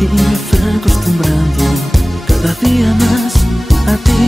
y me fui acostumbrando cada día más a ti.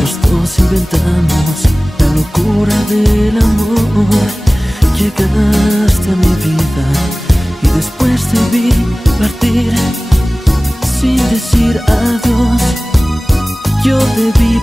Los dos inventamos la locura del amor. Llegaste a mi vida y después te vi partir sin decir adiós. Yo debí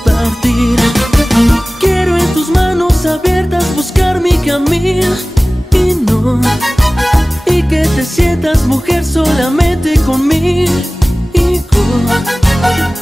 solamente conmigo.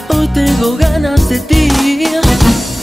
Hoy tengo ganas de ti.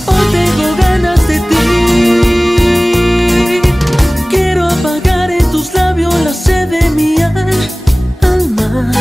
Hoy tengo ganas de ti. Quiero apagar en tus labios la sed de mi alma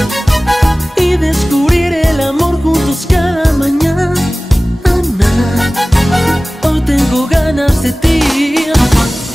y descubrir el amor juntos cada mañana. Hoy tengo ganas de ti.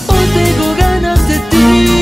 Hoy tengo ganas de ti.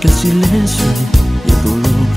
Que el silencio y el dolor.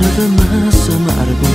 Nada más amargo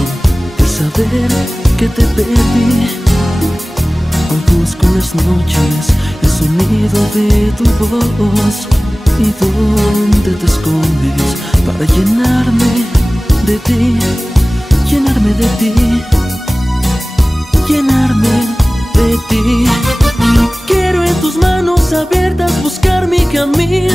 que saber que te perdí. Hoy busco las noches el sonido de tu voz. ¿Y dónde te escondes para llenarme de ti? Llenarme de ti.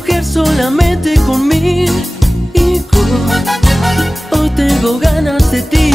Mujer solamente conmigo. Hoy tengo ganas de ti.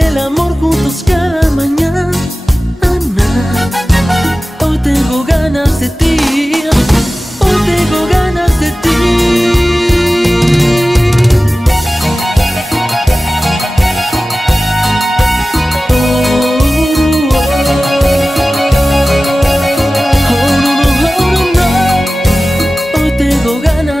Tengo ganas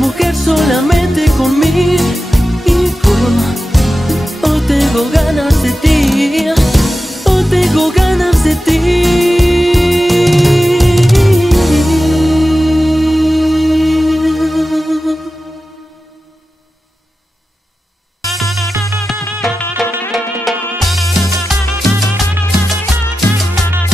mujer solamente conmigo. Hoy tengo ganas